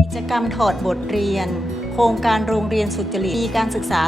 กิจกรรมถอดบทเรียน โครงการโรงเรียนสุจริตปีการศึกษา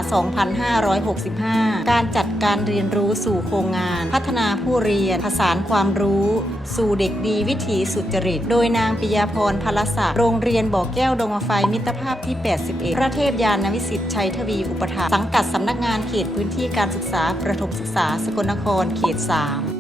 2565 การจัดการเรียนรู้สู่โครงงาน พัฒนาผู้เรียน ผสานความรู้ สู่เด็กดีวิถีสุจริต โดยนางปิยาพรพลศักดิ์โรงเรียนบ่อแก้วดงมะไฟมิตรภาพที่ 81 พระเทพยานวิสิตชัยทวีอุปถัมภ์สังกัดสำนักงานเขตพื้นที่การศึกษาประถมศึกษาสกลนครเขต 3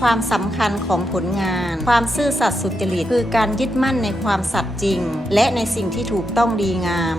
ความสำคัญของผลงาน ความซื่อสัตย์สุจริตคือการยึดมั่นในความสัตย์จริง และในสิ่งที่ถูกต้องดีงาม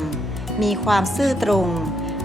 มีความซื่อตรง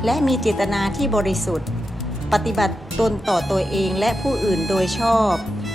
และมีเจตนาที่บริสุทธิ์ ปฏิบัติตนต่อตัวเองและผู้อื่นโดยชอบ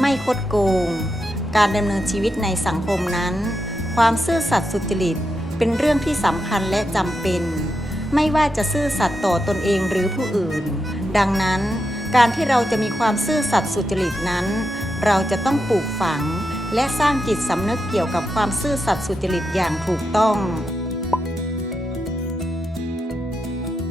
ไม่คดโกง การดำเนินชีวิตในสังคมนั้น ความซื่อสัตย์สุจริตเป็นเรื่องที่สำคัญและจำเป็น ไม่ว่าจะซื่อสัตย์ต่อตนเองหรือผู้อื่น ดังนั้น การที่เราจะมีความซื่อสัตย์สุจริตนั้น เราจะต้องปลูกฝัง และสร้างจิตสำนึกเกี่ยวกับความซื่อสัตย์สุจริตอย่างถูกต้อง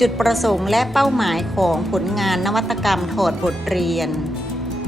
จุดประสงค์และเป้าหมายของผลงานนวัตกรรมถอดบทเรียน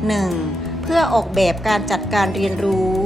1. เพื่อออกแบบการจัดการเรียนรู้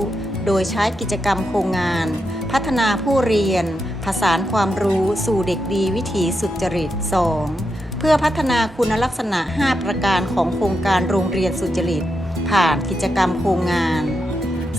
โดยใช้กิจกรรมโครงงาน พัฒนาผู้เรียน ผสานความรู้สู่เด็กดีวิถีสุจริต 2. เพื่อพัฒนาคุณลักษณะ 5 ประการของโครงการโรงเรียนสุจริต ผ่านกิจกรรมโครงงาน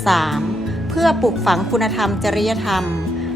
3. เพื่อปลูกฝังคุณธรรมจริยธรรม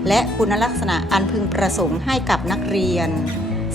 และคุณลักษณะอันพึงประสงค์ให้กับนักเรียน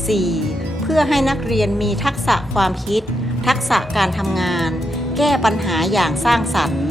4. เพื่อให้นักเรียนมีทักษะความคิด ทักษะการทำงาน แก้ปัญหาอย่างสร้างสรรค์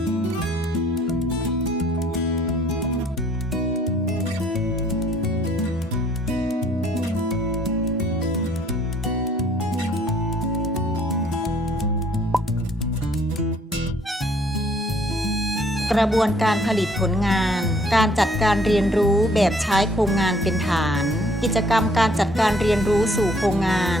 กระบวนการผลิตผลงาน การจัดการเรียนรู้แบบใช้โครงงานเป็นฐาน กิจกรรมการจัดการเรียนรู้สู่โครงงาน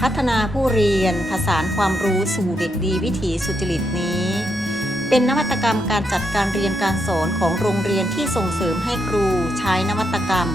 พัฒนาผู้เรียนผสานความรู้สู่เด็กดีวิถีสุจริตนี้ เป็นนวัตกรรมการจัดการเรียนการสอนของโรงเรียนที่ส่งเสริมให้ครูใช้นวัตกรรม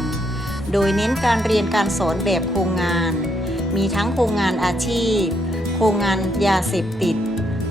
โดยเน้นการเรียนการสอนแบบโครงงาน มีทั้งโครงงานอาชีพ โครงงานยาเสพติด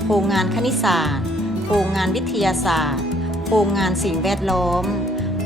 โครงงานคณิตศาสตร์ ครงงานวิทยาศาสตร์ โครงงานสิ่งแวดล้อม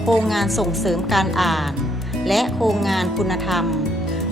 โครงงานส่งเสริมการอ่าน และโครงงานคุณธรรม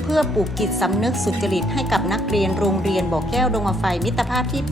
เพื่อปลูกจิตสำนึกสุจริตให้กับนักเรียนโรงเรียนบ่อแก้วดงไฟมิตรภาพที่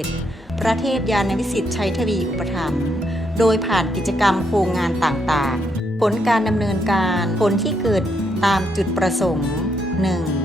81พระเทพยานวิสิตชัยทวีอุปถัมภ์โดยผ่านกิจกรรมโครงงานต่างๆ ผลการดำเนินการผลที่เกิดตามจุดประสงค์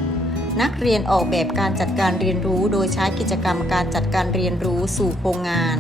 1. นักเรียนออกแบบการจัดการเรียนรู้โดยใช้กิจกรรมการจัดการเรียนรู้สู่โครงงาน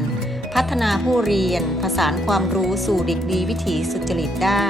พัฒนาผู้เรียน ผสานความรู้สู่เด็กดีวิถีสุจริตได้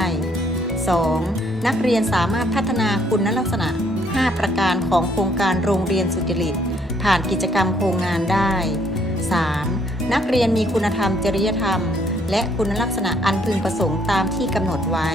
2. นักเรียนสามารถพัฒนาคุณลักษณะ 5 ประการของโครงการโรงเรียนสุจริต ผ่านกิจกรรมโครงงานได้ 3. นักเรียนมีคุณธรรมจริยธรรม และคุณลักษณะอันพึงประสงค์ตามที่กำหนดไว้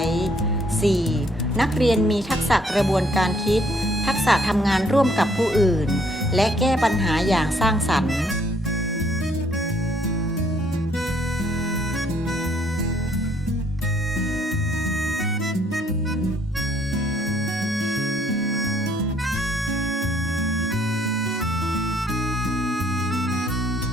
4. นักเรียนมีทักษะกระบวนการคิด ทักษะทำงานร่วมกับผู้อื่น และแก้ปัญหาอย่างสร้างสรรค์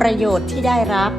ประโยชน์ที่ได้รับ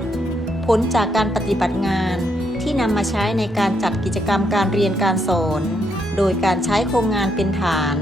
ผลจากการปฏิบัติงานที่นำมาใช้ในการจัดกิจกรรมการเรียนการสอน โดยการใช้โครงงานเป็นฐาน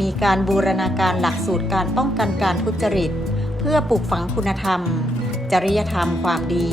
มีการบูรณาการหลักสูตรการป้องกันการทุจริต เพื่อปลูกฝังคุณธรรม จริยธรรมความดี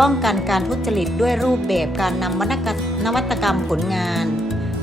ป้องกันการทุจริตด้วยรูปแบบการนำนวัตกรรมผลงาน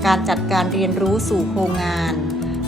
การจัดการเรียนรู้สู่โครงงาน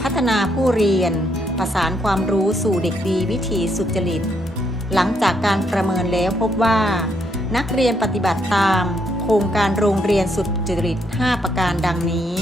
พัฒนาผู้เรียน ประสานความรู้สู่เด็กดีวิถีสุจริต หลังจากการประเมินแล้วพบว่า นักเรียนปฏิบัติตาม โครงการโรงเรียนสุดจริต 5 ประการดังนี้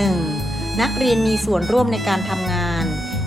1. นักเรียนมีส่วนร่วมในการทำงาน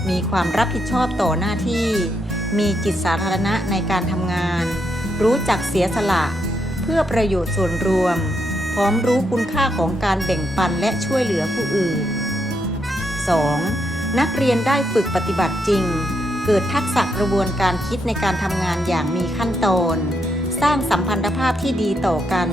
มีความรับผิดชอบต่อหน้าที่ มีจิตสาธารณะในการทำงาน รู้จักเสียสละ เพื่อประโยชน์ส่วนรวม พร้อมรู้คุณค่าของการแบ่งปันและช่วยเหลือผู้อื่น 2. นักเรียนได้ฝึกปฏิบัติจริง เกิดทักษะกระบวนการคิดในการทำงานอย่างมีขั้นตอน สร้างสัมพันธภาพที่ดีต่อกัน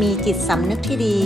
มีจิตสำนึกที่ดี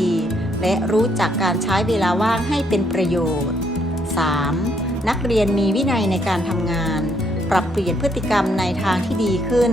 และรู้จักการใช้เวลาว่างให้เป็นประโยชน์ 3. นักเรียนมีวินัยในการทำงาน ปรับเปลี่ยนพฤติกรรมในทางที่ดีขึ้น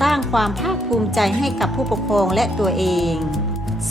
สร้างความภาคภูมิใจให้กับผู้ปกครองและตัวเอง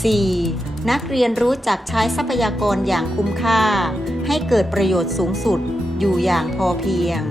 4. นักเรียนรู้จักใช้ทรัพยากรอย่างคุ้มค่า ให้เกิดประโยชน์สูงสุดอยู่อย่างพอเพียง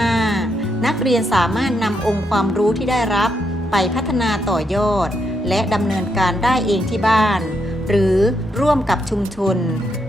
5. นักเรียนสามารถนำองค์ความรู้ที่ได้รับไปพัฒนาต่อยอด และดำเนินการได้เองที่บ้าน หรือร่วมกับชุมชน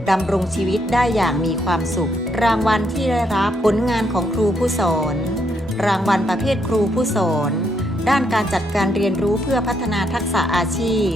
ดำรงชีวิตได้อย่างมีความสุข รางวัลที่ได้รับผลงานของครูผู้สอน รางวัลประเภทครูผู้สอน ด้านการจัดการเรียนรู้เพื่อพัฒนาทักษะอาชีพ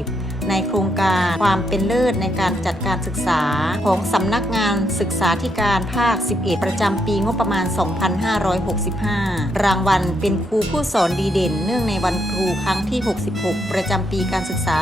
ในโครงการความเป็นเลิศในการจัดการศึกษา ของสำนักงานศึกษาธิการภาค 11 ประจำปีงบประมาณ 2565 รางวัลเป็นครูผู้สอนดีเด่น เนื่องในวันครูครั้งที่ 66 ประจำปีการศึกษา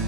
2565